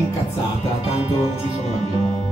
incazzata, tanto non ci sono da dire.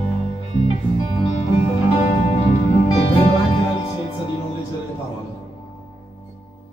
E prendo anche la licenza di non leggere le parole.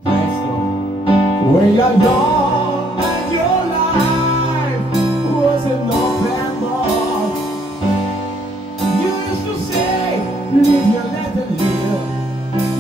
Maestro. When you're young and your life was open door You used to say, live your life and live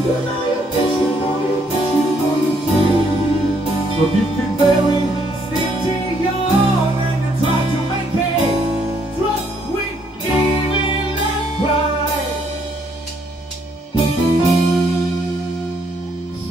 You know you think you know you think you know you think So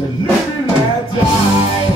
So live and die.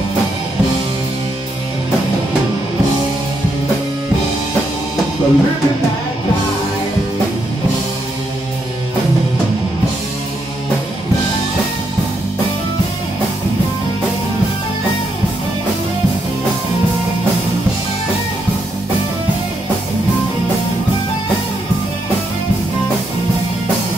Live and die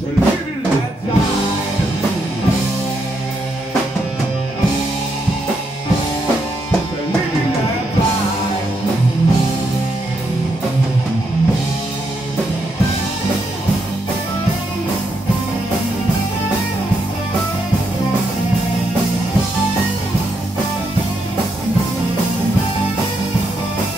So live it, let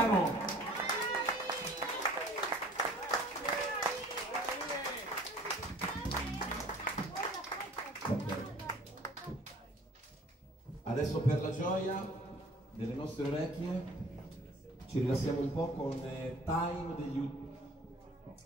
Meritano! Adesso per la gioia delle nostre orecchie ci rilassiamo un po' con eh, Time degli U...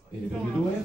Bene, per gli due.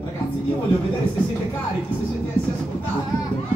Ragazzi, io voglio vedere se siete carichi, se siete se ascoltati.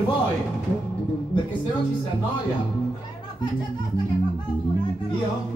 Per voi, perché se no ci si annoia. Io?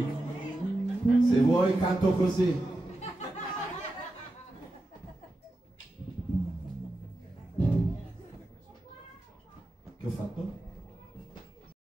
Se vuoi canto così. Che ho fatto?